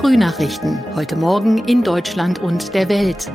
Frühnachrichten. Heute Morgen in Deutschland und der Welt.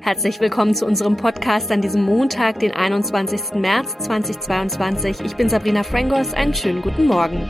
Herzlich willkommen zu unserem Podcast an diesem Montag, den 21. März 2022. Ich bin Sabrina Frangos. Einen schönen guten Morgen.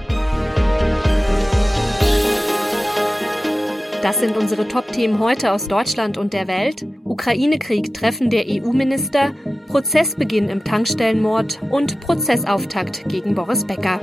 Das sind unsere Top-Themen heute aus Deutschland und der Welt. Ukraine-Krieg, Treffen der EU-Minister, Prozessbeginn im Tankstellenmord und Prozessauftakt gegen Boris Becker.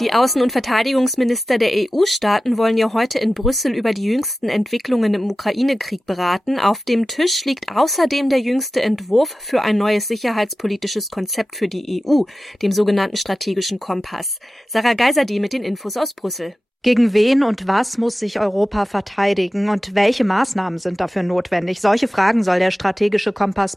Die Außen- und Verteidigungsminister der EU-Staaten wollen ja heute in Brüssel über die jüngsten Entwicklungen im Ukraine-Krieg beraten. Auf dem Tisch liegt außerdem der jüngste Entwurf für ein neues sicherheitspolitisches Konzept für die EU, dem sogenannten strategischen Kompass. Sarah Geiserde mit den Infos aus Brüssel. Gegen wen und was muss sich Europa verteidigen und welche Maßnahmen sind dafür notwendig? Solche Fragen soll der strategische Kompass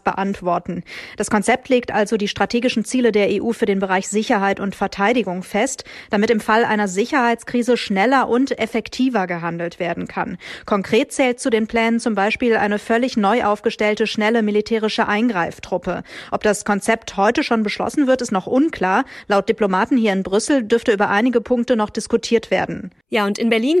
beantworten. Das Konzept legt also die strategischen Ziele der EU für den Bereich Sicherheit und Verteidigung fest, damit im Fall einer Sicherheitskrise schneller und effektiver gehandelt werden kann. Konkret zählt zu den Plänen zum Beispiel eine völlig neu aufgestellte schnelle militärische Eingreiftruppe. Ob das Konzept heute schon beschlossen wird, ist noch unklar. Laut Diplomaten hier in Brüssel dürfte über einige Punkte noch diskutiert werden. Ja, und in Berlin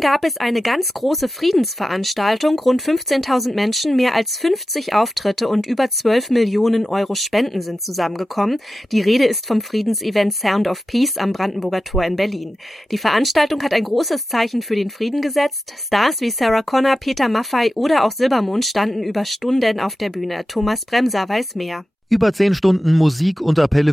gab es eine ganz große Friedensveranstaltung. Rund 15.000 Menschen, mehr als 50 Auftritte und über 12 Millionen Euro Spenden sind zusammengekommen. Die Rede ist vom Friedensevent Sound of Peace am Brandenburger Tor in Berlin. Die Veranstaltung hat ein großes Zeichen für den Frieden gesetzt. Stars wie Sarah Connor, Peter Maffei oder auch Silbermond standen über Stunden auf der Bühne. Thomas Bremser weiß mehr. Über zehn Stunden Musik und Appelle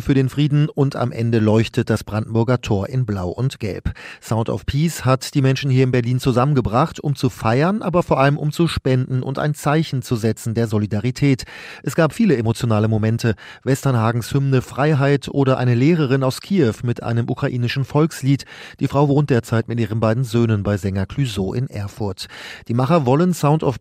für den Frieden und am Ende leuchtet das Brandenburger Tor in Blau und Gelb. Sound of Peace hat die Menschen hier in Berlin zusammengebracht, um zu feiern, aber vor allem um zu spenden und ein Zeichen zu setzen der Solidarität. Es gab viele emotionale Momente. Westernhagens Hymne Freiheit oder eine Lehrerin aus Kiew mit einem ukrainischen Volkslied. Die Frau wohnt derzeit mit ihren beiden Söhnen bei Sänger Clüso in Erfurt. Die Macher wollen Sound of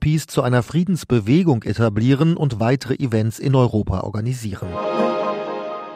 Peace zu einer Friedensbewegung etablieren und weitere Events in Europa organisieren organisieren.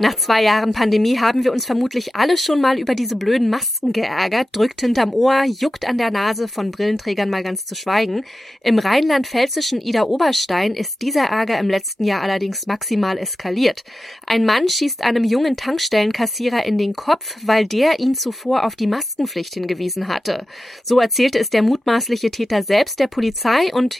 Nach zwei Jahren Pandemie haben wir uns vermutlich alle schon mal über diese blöden Masken geärgert, drückt hinterm Ohr, juckt an der Nase, von Brillenträgern mal ganz zu schweigen. Im rheinland-pfälzischen Ida Oberstein ist dieser Ärger im letzten Jahr allerdings maximal eskaliert. Ein Mann schießt einem jungen Tankstellenkassierer in den Kopf, weil der ihn zuvor auf die Maskenpflicht hingewiesen hatte. So erzählte es der mutmaßliche Täter selbst der Polizei und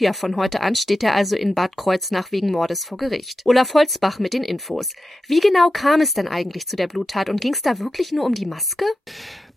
ja, von heute an steht er also in Bad Kreuznach wegen Mordes vor Gericht. Olaf Holzbach mit den Infos. Wie genau kam kam es denn eigentlich zu der Bluttat und ging es da wirklich nur um die Maske?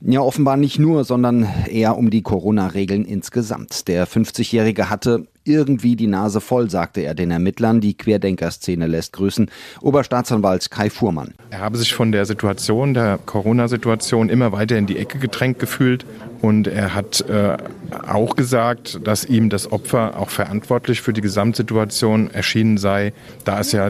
Ja, offenbar nicht nur, sondern eher um die Corona-Regeln insgesamt. Der 50-Jährige hatte irgendwie die Nase voll, sagte er den Ermittlern. Die Querdenker-Szene lässt grüßen. Oberstaatsanwalt Kai Fuhrmann. Er habe sich von der Situation, der Corona-Situation immer weiter in die Ecke gedrängt gefühlt. Und er hat äh, auch gesagt, dass ihm das Opfer auch verantwortlich für die Gesamtsituation erschienen sei, da es ja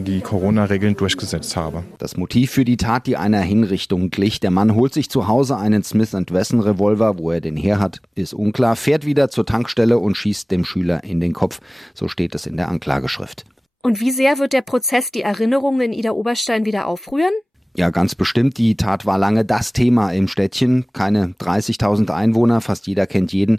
die Corona-Regeln durchgesetzt habe. Das Motiv für die Tat, die einer Hinrichtung glich. Der Mann holt sich zu Hause einen Smith Wesson Revolver, wo er den her hat, ist unklar, fährt wieder zur Tankstelle und schießt dem Schüler in den Kopf. So steht es in der Anklageschrift. Und wie sehr wird der Prozess die Erinnerungen in Ida Oberstein wieder aufrühren? Ja, ganz bestimmt. Die Tat war lange das Thema im Städtchen. Keine 30.000 Einwohner, fast jeder kennt jeden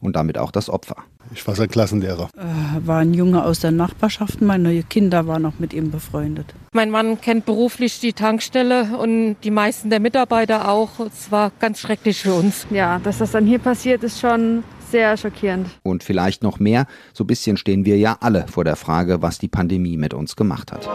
und damit auch das Opfer. Ich war sein Klassenlehrer. Äh, war ein Junge aus der Nachbarschaft. Meine Kinder waren noch mit ihm befreundet. Mein Mann kennt beruflich die Tankstelle und die meisten der Mitarbeiter auch. Es war ganz schrecklich für uns. Ja, dass das dann hier passiert, ist schon sehr schockierend. Und vielleicht noch mehr. So ein bisschen stehen wir ja alle vor der Frage, was die Pandemie mit uns gemacht hat.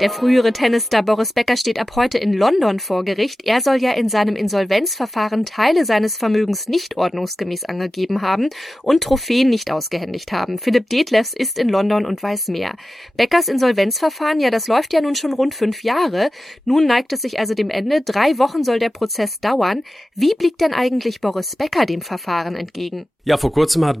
Der frühere Tennisstar Boris Becker steht ab heute in London vor Gericht. Er soll ja in seinem Insolvenzverfahren Teile seines Vermögens nicht ordnungsgemäß angegeben haben und Trophäen nicht ausgehändigt haben. Philipp Detlefs ist in London und weiß mehr. Beckers Insolvenzverfahren, ja, das läuft ja nun schon rund fünf Jahre. Nun neigt es sich also dem Ende. Drei Wochen soll der Prozess dauern. Wie blickt denn eigentlich Boris Becker dem Verfahren entgegen? Ja, vor kurzem hat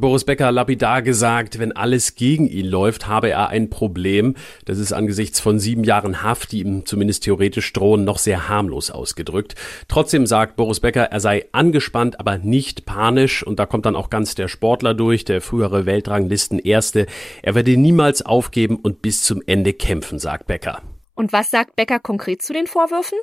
Boris Becker lapidar gesagt, wenn alles gegen ihn läuft, habe er ein Problem. Das ist angesichts von sieben Jahren Haft, die ihm zumindest theoretisch drohen, noch sehr harmlos ausgedrückt. Trotzdem sagt Boris Becker, er sei angespannt, aber nicht panisch. Und da kommt dann auch ganz der Sportler durch, der frühere Weltranglisten Erste. Er werde niemals aufgeben und bis zum Ende kämpfen, sagt Becker. Und was sagt Becker konkret zu den Vorwürfen?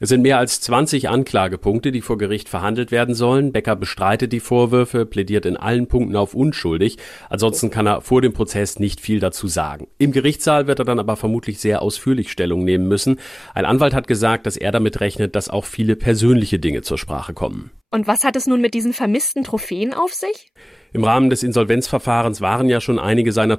Es sind mehr als 20 Anklagepunkte, die vor Gericht verhandelt werden sollen. Becker bestreitet die Vorwürfe, plädiert in allen Punkten auf unschuldig. Ansonsten kann er vor dem Prozess nicht viel dazu sagen. Im Gerichtssaal wird er dann aber vermutlich sehr ausführlich Stellung nehmen müssen. Ein Anwalt hat gesagt, dass er damit rechnet, dass auch viele persönliche Dinge zur Sprache kommen. Und was hat es nun mit diesen vermissten Trophäen auf sich? Im Rahmen des Insolvenzverfahrens waren ja schon einige seiner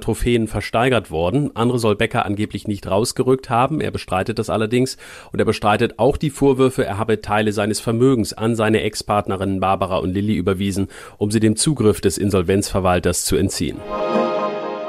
Trophäen versteigert worden. Andere soll Becker angeblich nicht rausgerückt haben. Er bestreitet das allerdings. Und er bestreitet auch die Vorwürfe, er habe Teile seines Vermögens an seine Ex-Partnerinnen Barbara und Lilly überwiesen, um sie dem Zugriff des Insolvenzverwalters zu entziehen.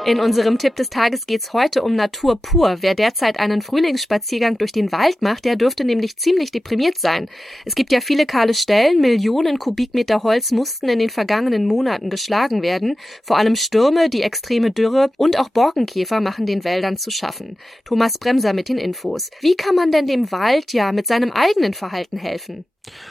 In unserem Tipp des Tages geht's heute um Natur pur. Wer derzeit einen Frühlingsspaziergang durch den Wald macht, der dürfte nämlich ziemlich deprimiert sein. Es gibt ja viele kahle Stellen, Millionen Kubikmeter Holz mussten in den vergangenen Monaten geschlagen werden. Vor allem Stürme, die extreme Dürre und auch Borkenkäfer machen den Wäldern zu schaffen. Thomas Bremser mit den Infos. Wie kann man denn dem Wald ja mit seinem eigenen Verhalten helfen?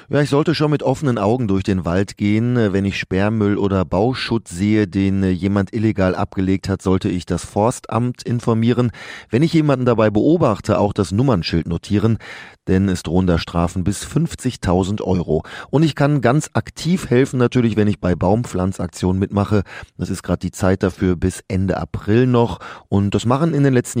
Ja, ich sollte schon mit offenen Augen durch den Wald gehen. Wenn ich Sperrmüll oder Bauschutt sehe, den jemand illegal abgelegt hat, sollte ich das Forstamt informieren. Wenn ich jemanden dabei beobachte, auch das Nummernschild notieren, denn es drohen da Strafen bis 50.000 Euro. Und ich kann ganz aktiv helfen natürlich, wenn ich bei Baumpflanzaktionen mitmache. Das ist gerade die Zeit dafür bis Ende April noch und das machen in den letzten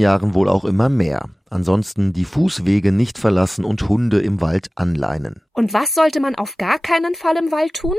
Jahren wohl auch immer mehr. Ansonsten die Fußwege nicht verlassen und Hunde im Wald anleinen. Und was sollte man auf gar keinen Fall im Wald tun?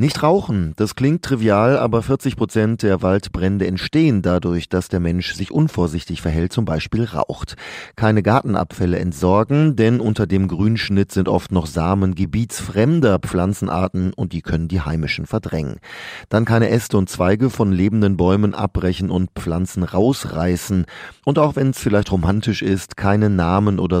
Nicht rauchen, das klingt trivial, aber 40 Prozent der Waldbrände entstehen dadurch, dass der Mensch sich unvorsichtig verhält, zum Beispiel raucht. Keine Gartenabfälle entsorgen, denn unter dem Grünschnitt sind oft noch Samen gebietsfremder Pflanzenarten und die können die heimischen verdrängen. Dann keine Äste und Zweige von lebenden Bäumen abbrechen und Pflanzen rausreißen. Und auch wenn es vielleicht romantisch ist, keine Namen oder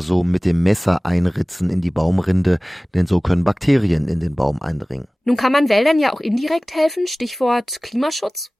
so mit dem Messer einritzen in die Baumrinde, denn so können Bakterien in den Baum eindringen. Nun kann man Wäldern ja auch indirekt helfen, Stichwort Klimaschutz.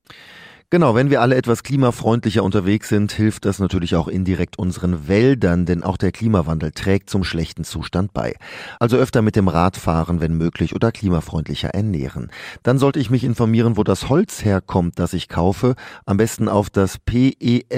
Genau, wenn wir alle etwas klimafreundlicher unterwegs sind, hilft das natürlich auch indirekt unseren Wäldern, denn auch der Klimawandel trägt zum schlechten Zustand bei. Also öfter mit dem Rad fahren, wenn möglich, oder klimafreundlicher ernähren. Dann sollte ich mich informieren, wo das Holz herkommt, das ich kaufe. Am besten auf das PEFC-Siegel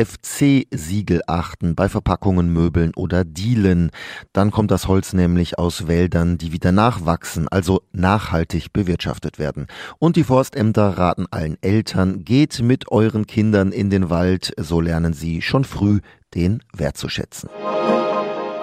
achten, bei Verpackungen, Möbeln oder Dielen. Dann kommt das Holz nämlich aus Wäldern, die wieder nachwachsen, also nachhaltig bewirtschaftet werden. Und die Forstämter raten allen Eltern, geht mit mit euren Kindern in den Wald, so lernen sie schon früh den Wert zu schätzen.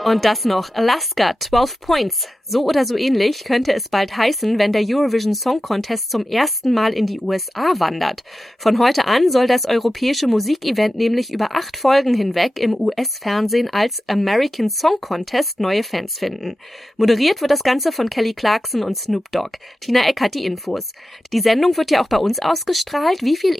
Und das noch. Alaska, 12 Points. So oder so ähnlich könnte es bald heißen, wenn der Eurovision Song Contest zum ersten Mal in die USA wandert. Von heute an soll das europäische Musikevent nämlich über acht Folgen hinweg im US-Fernsehen als American Song Contest neue Fans finden. Moderiert wird das Ganze von Kelly Clarkson und Snoop Dogg. Tina Eck hat die Infos. Die Sendung wird ja auch bei uns ausgestrahlt. Wie viel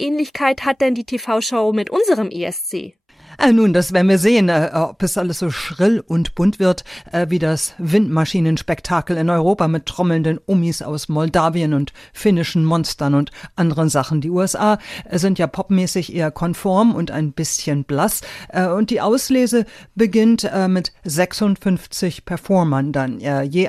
Ähnlichkeit hat denn die TV-Show mit unserem ESC? Äh, nun, das werden wir sehen, äh, ob es alles so schrill und bunt wird, äh, wie das Windmaschinenspektakel in Europa mit trommelnden Umis aus Moldawien und finnischen Monstern und anderen Sachen. Die USA äh, sind ja popmäßig eher konform und ein bisschen blass. Äh, und die Auslese beginnt äh, mit 56 Performern dann, je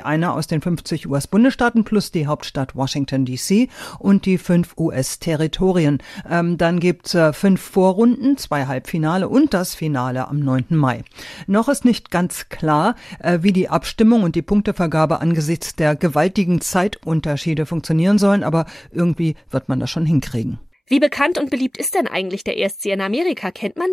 einer aus den 50 US-Bundesstaaten plus die Hauptstadt Washington DC und die fünf US-Territorien. Ähm, dann gibt's fünf Vorrunden, zwei Halbfinale und das Finale am 9. Mai. Noch ist nicht ganz klar, äh, wie die Abstimmung und die Punktevergabe angesichts der gewaltigen Zeitunterschiede funktionieren sollen, aber irgendwie wird man das schon hinkriegen. Wie bekannt und beliebt ist denn eigentlich der ESC in Amerika? Kennt man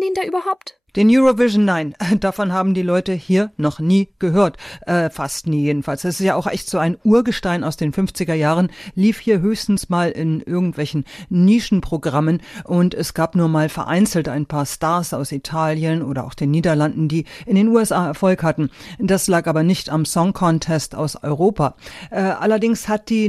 den da überhaupt? Den Eurovision, nein, davon haben die Leute hier noch nie gehört. Äh, fast nie jedenfalls. Das ist ja auch echt so ein Urgestein aus den 50er Jahren, lief hier höchstens mal in irgendwelchen Nischenprogrammen und es gab nur mal vereinzelt ein paar Stars aus Italien oder auch den Niederlanden, die in den USA Erfolg hatten. Das lag aber nicht am Song Contest aus Europa. Äh, allerdings hat die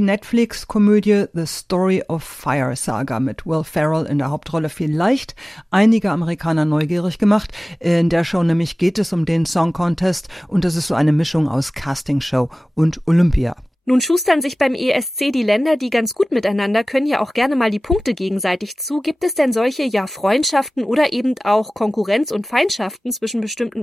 Netflix-Komödie The Story of Fire Saga mit Will Ferrell in der Hauptrolle vielleicht einige Amerikaner neugierig gemacht. In der Show nämlich geht es um den Song Contest und das ist so eine Mischung aus Castingshow und Olympia. Nun schustern sich beim ESC die Länder, die ganz gut miteinander können, ja auch gerne mal die Punkte gegenseitig zu. Gibt es denn solche ja Freundschaften oder eben auch Konkurrenz und Feindschaften zwischen bestimmten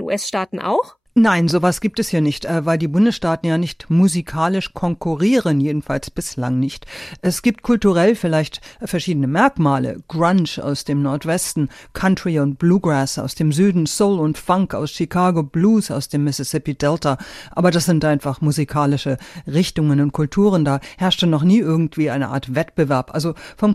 US-Staaten auch? Nein, sowas gibt es hier nicht, äh, weil die Bundesstaaten ja nicht musikalisch konkurrieren, jedenfalls bislang nicht. Es gibt kulturell vielleicht verschiedene Merkmale. Grunge aus dem Nordwesten, Country und Bluegrass aus dem Süden, Soul und Funk aus Chicago, Blues aus dem Mississippi Delta. Aber das sind einfach musikalische Richtungen und Kulturen. Da herrschte noch nie irgendwie eine Art Wettbewerb. Also vom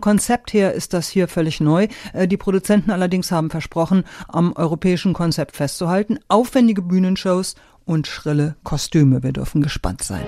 Konzept her ist das hier völlig neu. Äh, die Produzenten allerdings haben versprochen, am europäischen Konzept festzuhalten. Aufwendige Bühnenshows Shows und schrille Kostüme. Wir dürfen gespannt sein.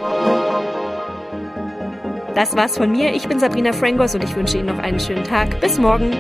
Das war's von mir. Ich bin Sabrina Frangos und ich wünsche Ihnen noch einen schönen Tag. Bis morgen.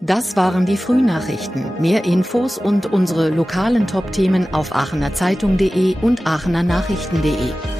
Das waren die Frühnachrichten. Mehr Infos und unsere lokalen Top-Themen auf aachenerzeitung.de und aachenernachrichten.de.